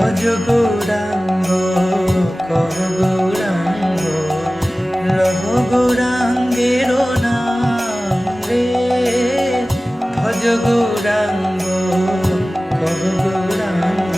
ভজ গৌরাঙ্গ কহ গৌরাঙ্গ লভ গৌরাঙ্গের নাম রে। ভজ গৌরাঙ্গ কহ গৌরাঙ্গ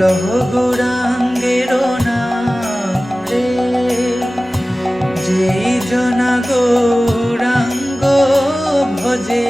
লভ গৌরাঙ্গের নাম রে। যেই জনা গৌরাঙ্গ ভজে,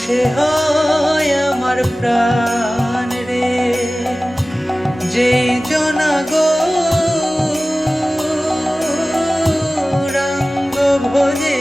সে হয় আমার প্রাণ। যেই জনা গৌরাঙ্গ ভজে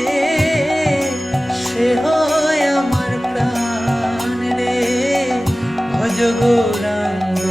সে হয় আমার প্রাণ রে। ভজ গৌরাঙ্গ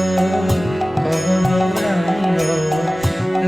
কহ গৌরাঙ্গ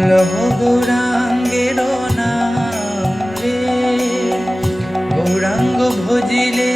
লভ গৌরাঙ্গের নাম রে। গৌরাঙ্গ ভজিলে,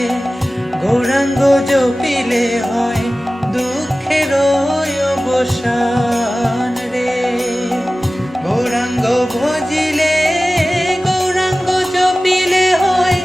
গৌরাঙ্গ জপিলে হয় অবসান রে। গৌরাঙ্গ ভজিলে, গৌরাঙ্গ জপিলে হয়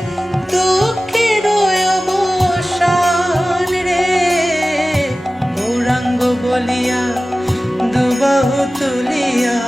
দুঃখের অবসান রে। গৌরাঙ্গ বলিয়া, দুবাহু তুলিয়া,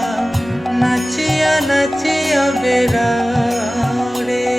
নাচিয়া নাচিয়া বেড়াও রে।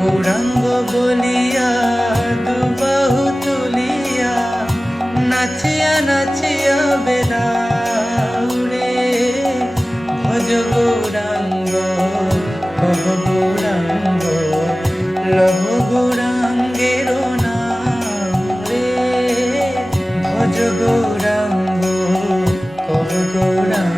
গৌরাঙ্গ বলিয়া নাচিয়া বেড়াও রে ভজ গৌরাঙ্গ কহ গৌরাঙ্গ লভ গৌরাঙ্গের নাম রে ভজ গৌরাঙ্গ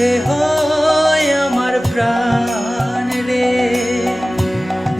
সে হয় আমার প্রাণ রে।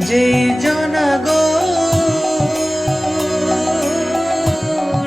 যেই জনা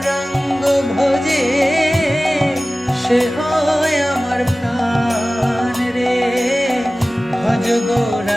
রঙ্গ ভজে সে হয় আমার প্রাণ রে। ভজ গৌরাঙ্গ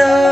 জয়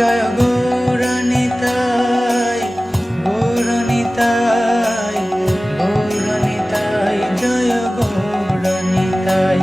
জয় গৌরনিতাই গৌরনিতাই জয় গৌরনিতাই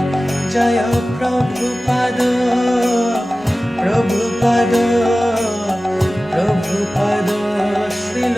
জয় প্রভুপাদ প্রভুপাদ প্রভুপাদ শ্রীল